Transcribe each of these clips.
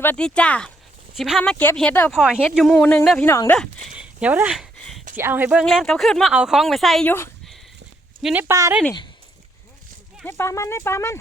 สวัสดีจ้าสิพามาเก็บเห็ดเด้อพ่อเห็ดอยู่หมู่หนึงเด้อพี่น้องเด้อเดี๋ยวเด้อสิเอาให้เบิ่งแล่นกลับขึ้นมาเอาของไปใส่อยู่ อยู่ในป่าเด้อนี่ในป่ามันในป่ามัน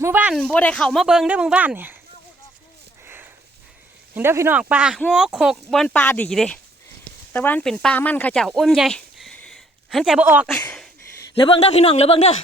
เมื่อวานบ่ได้เข้ามาเบิ่งเด้อเมื่อวานเนี่ยเห็นเด้อพี่น้องป่าหัวโขกบนป่าดีเด้แต่ว่านเป็นป่ามันเขาเจ้าอ้นใหญ่หันใจบ่ออกแล้วเบิ่งเด้อพี่น้องแล้วเบิ่งเด้อ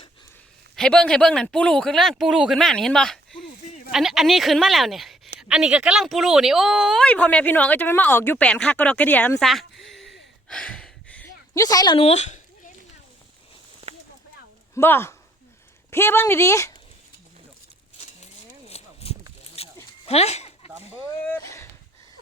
ให้เบิ่งให้เบิ่งนั่นปูรูขึ้นล่างปูรูขึ้นมาเห็นบ่ อันนี้อันนี้ขึ้นมาแล้วเนี่ย อันนี้ก็กำลังปูรูนี่โอ้ยพ่อแม่พี่น้องก็จะไม่มาออกอยู่แปลนคักกระดอกกระเดียทำซะอยู่ใส่เหรอหนูบ่พี่เบ้างดีๆฮะ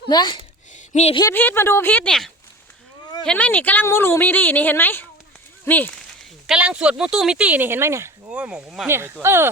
เนื้อมีพีดพีดมาดูพีดเนี่ย เห็นไหมนี่กำลังมูรูมีดีนี่เห็นไหมนี่กำลังสวดมูตู้มิตีนี่เห็นไหมเนี่ยโอ้ยหมองผมมากเนี่ยไปตัวเออ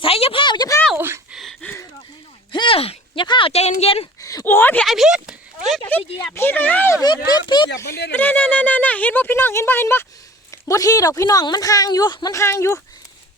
ใส่ยาเผายาเผาเฮ้ยยาเผาใจเย็นๆโอ้ยพี่ไอพิษพิษพิษพิษไอ้พิษพิษพิษเกียบมันเด่นน่าน่าน่าน่าน่าเห็นบ่พี่น้องเห็นบ่เห็นบ่บ่ทีดอกพี่น้องมันห่างอยู่ มันห่างอยู่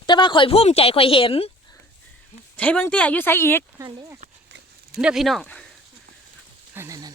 แต่ว่าข่อยภูมิใจข่อยเห็นใช้เบิ่งเตี้ยอยู่ใส่อีกหันเด้อพี่น้องนั่นนั่นนั่น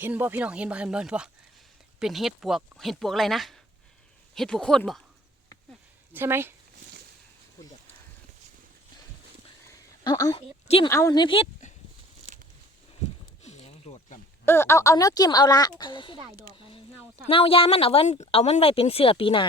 เห็นบ่พี่น้องเห็นบ่เห็นบ่เห็นบ่เป็นเห็ดปวกเห็ดปวกอะไรนะเห็ดปวกโคนบ่ใช่ไหม เอาเอาจิ้มเอาเนื้อพิษยังโดดกันเออเอาเอาเนื้อจิ้มเอาละคนละสิได้ดอกมันเน่าซ้เนายามันเอาวันเอามันไว้เป็นเสือปีหน้า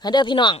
เอาเด้อพี่น้อง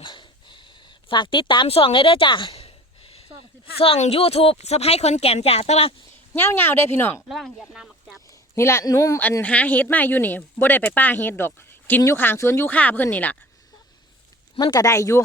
ฝากติดตามช่องเลยเด้อจ้ะำซ่องสิผ้าช่อง YouTube สะพายคนแก่นจ้ะแต่ว่าเงาเงาๆเด้อพี่น้องระวังเหยียบน้ำหมักจับนี่ละหนุ่มอันหาเห็ดมาอยู่นี่บ่ได้ไปป้าเห็ดดอก กินอยู่ข้างสวนอยู่ข้าเพิ่นนี่ล่ะมันก็ได้อยู่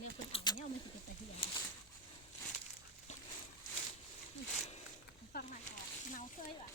เบิ่งเนี่ยคนเอาเนี่ยมันสิเป็นตะเหียนฟังมันออกเน่าเซ้ยว่ะ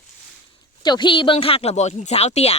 เจ้าพี่เบิ่งคักละบ่สาวเตี้ย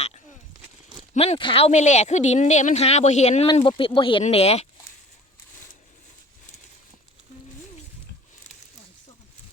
มันขาวไม่แหล่คือดินเด้มันหาบ่เห็นมันบ่ปิบ่เห็นเด้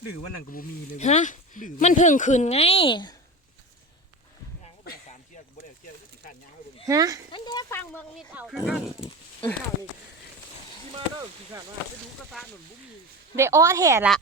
หรือว่านั่นก็บ่มีเลยฮะหรือมันเพิ่งขึ้นไงยางก็เป็นสามเชือกบ่ได้เชือกที่ขันยางไว้บนฮะนั่นเด้อฟังเบิ่งนิดเอาคือนั่นข้าวนี่ ที่มาเด้อที่ขันมาไปดูกระตาหนุนบ่มีได้อ้อแท้ละ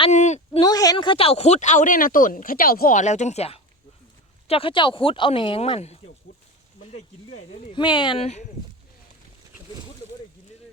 อันหนูเห็นเขาเจ้าขุดเอาด้นะตุ่นเขาเจ้าพอแล้วจังเสียจ้าเขาเจ้าขุดเอาแหนงมัน เกี่ยวคุด มันได้กินเรื่อยเด้อนี่แมน มันเป็นคุดแล้วบ่ได้กินเรื่อย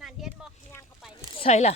นั่นเฮ็ดบ่ย่างเข้าไปนี่ใช่ล่ะ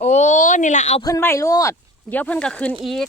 โอ้นี่ล่ะเอาเพิ่นไว้โลด เดี๋ยวเพิ่นก็คืนอีก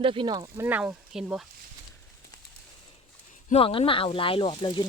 เด้อพี่น้อง มันเน่าเห็นบ่ น้องงั้นมาเอาหลายรอบแล้วอยุ่น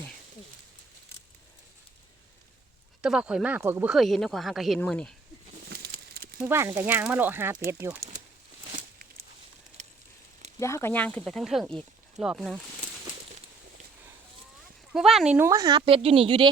แต่ว่าข่อยมากข่อยก็บ่เคยเห็นนะข่อยหางก็เห็นมือนี่มือบ้านก็ย่างมาเลาะหาเป็ดอยู่ เดี๋ยวเฮาก็ย่างขึ้นไปทั้งเทิงอีกรอบหนึงมื่อวานนี่หนูมาหาเป็ดอยู่นี่อยู่เด้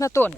น่าต้น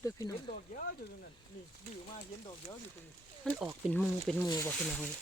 เด้อพี่ๆน้อเห็งนดอกเยอะอยู่ตรงนั้นนี่ดื้อมาเห็นดอกเยอะอยู่ตรงนี้มันออกเป็นหมูเป็นหมูบอกพี่น้องเลย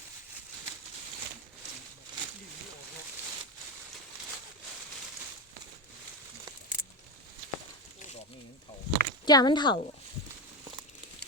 จ้ามันเถ่า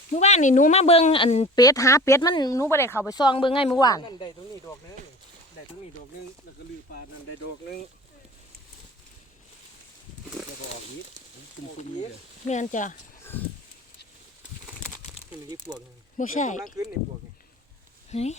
เมื่อวานนี่หนูมาเบิ่งอันเป็ดหาเป็ดมันหนูไปได้เข้าไปซองเบิ่งไงเมื่อวานนั่นได้ตรงนี้ดอกนึงได้ตรงนี้ดอกนึงแล้วก็ลือปลานั่นได้ดอกนึงแล้วก็ออกอีกซุ่มๆนี่เด้อเมียนจ้ะนี่มันที่ ปวกนี่บ่ใช่กำลังขึ้นในปวกนี่เฮ้ย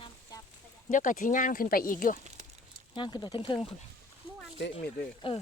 น้ำจับไปจ้ะเดี๋ยวก็สิย่างขึ้นไปอีกอยู่ย่างขึ้นไปเทิงๆพุ่นเมื่อวานเตะมิดเลยเออ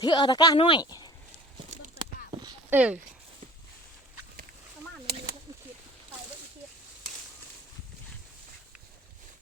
ถือเอาตะกร้าน้อยเบิ่งตะกร้าเออประมาณนี้ก็อีกคิดไปบ่อีกคิด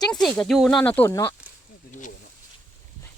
จังสี่ก็อยู่เนอนนาตุนเนาะ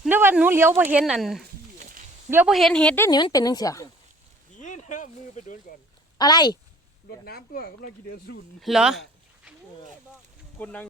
เนื้อว่าหนูเลี้ยวบ่เห็นอันเลี้ยวบ่เห็นเห็ดได้นี่มันเป็นจังซี่ ดีนะมือไปโดนก่อนอะไร รดน้ำตัวกำลังกินเดือดซุนเหรอ คนนั่ง